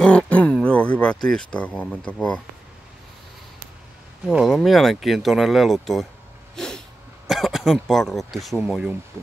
Joo, hyvää tiistai huomenta vaan. Joo, on mielenkiintoinen lelu toi parrotti sumojumppu.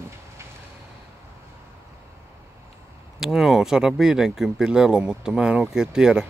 No joo, 150 lelu, mutta mä en oikein tiedä.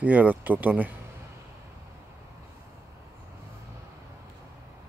Tiedä tota niin.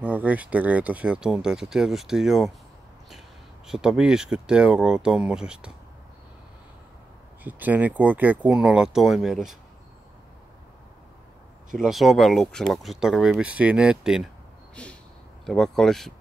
Vähän ristiriitaisia tunteita. Tietysti joo. 150 euroa tommosesta. Sitten se ei niinku oikein kunnolla toimi edes sillä sovelluksella, kun se tarvii vissiin netin. Ja vaikka olisi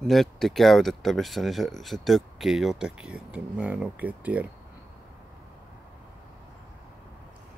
netti käytettävissä, niin se, se tökkii jotenkin. Että mä en oikein tiedä.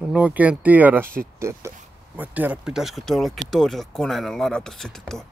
En oikein tiedä sitten, että mä en tiedä pitäisikö tuo jollekin toiselle koneelle ladata sitten tuo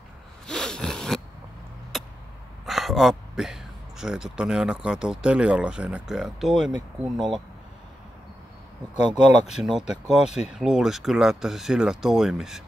appi. Kun se ei totta niin ainakaan tuolla Telialla se ei näköjään toimi kunnolla. Vaikka on Galaxy Note 8, luulis kyllä, että se sillä toimisi.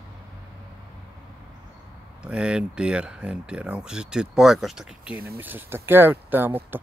En tiedä, en tiedä. Onko se sitten siitä paikastakin kiinni, missä sitä käyttää, mutta...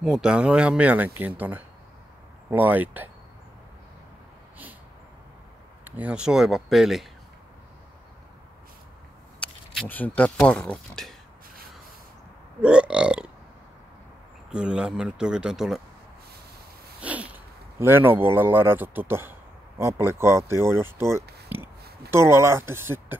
Muutenhan se on ihan mielenkiintoinen laite. Ihan soiva peli. On sen tää parrotti. Kyllä, mä nyt yritän tuolle Lenovolle ladata tuota applikaatioa, jos toi tuolla lähtisi sitten.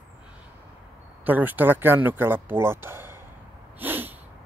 Tarvitsisi tällä kännykällä pulata.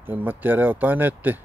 En mä tiedä, jotain netti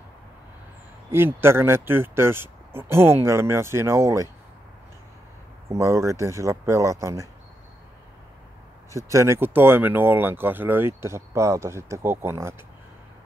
internetyhteysongelmia siinä oli. Kun mä yritin sillä pelata, niin sitten se ei niinku toiminut ollenkaan. Se löi itsensä päältä sitten kokonaan. Et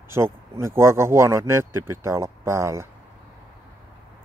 se on niinku aika huono, että netti pitää olla päällä.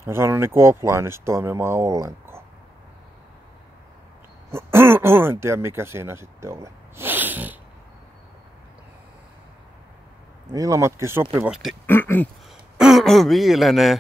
Mä saanut niinku offlineissa toimimaan ollenkaan. en tiedä mikä siinä sitten oli. Ilmatkin sopivasti viilenee.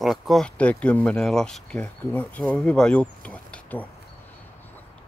Alle 20 laskee. Kyllä se on hyvä juttu, että tuo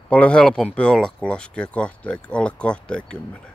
paljon helpompi olla, kun laskee kahteen, alle 20.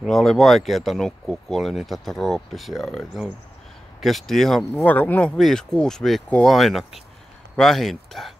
Kyllä oli vaikeeta nukkua, kun oli niitä trooppisia öitä. No, kesti ihan no 5-6 viikkoa ainakin. Vähintään.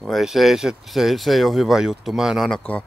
No ei, se, ei, se, se, se ei ole hyvä juttu. Mä en ainakaan...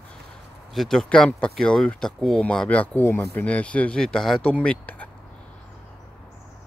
Sitten jos kämppäkin on yhtä kuumaa ja vielä kuumempi, niin se, siitähän ei tule mitään.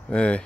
Ei.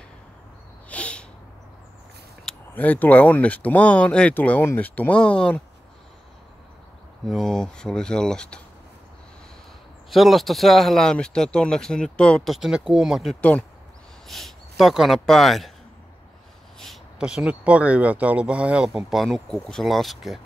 Ei tule onnistumaan, ei tule onnistumaan. Joo, se oli sellaista sellaista sähläämistä, että onneksi ne nyt toivottavasti ne kuumat nyt on takana päin. Tässä on nyt pari yötä ollut vähän helpompaa nukkua, kun se laskee.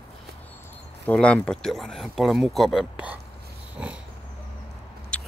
Tuo lämpötilanne on paljon mukavempaa.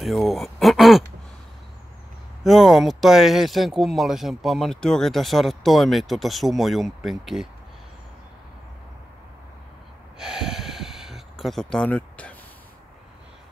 Joo. Joo, mutta ei hei sen kummallisempaa. Mä nyt yritän saada toimia tuota sumojumpinkin. Katsotaan nyt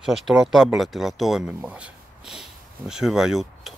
saisi tuolla tabletilla toimimaan se. Olisi hyvä juttu.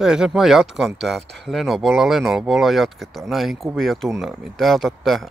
Ei se, mä jatkan täältä. Lenovolla, Lenovolla jatketaan näihin kuvia tunnelmiin. Täältä tähän.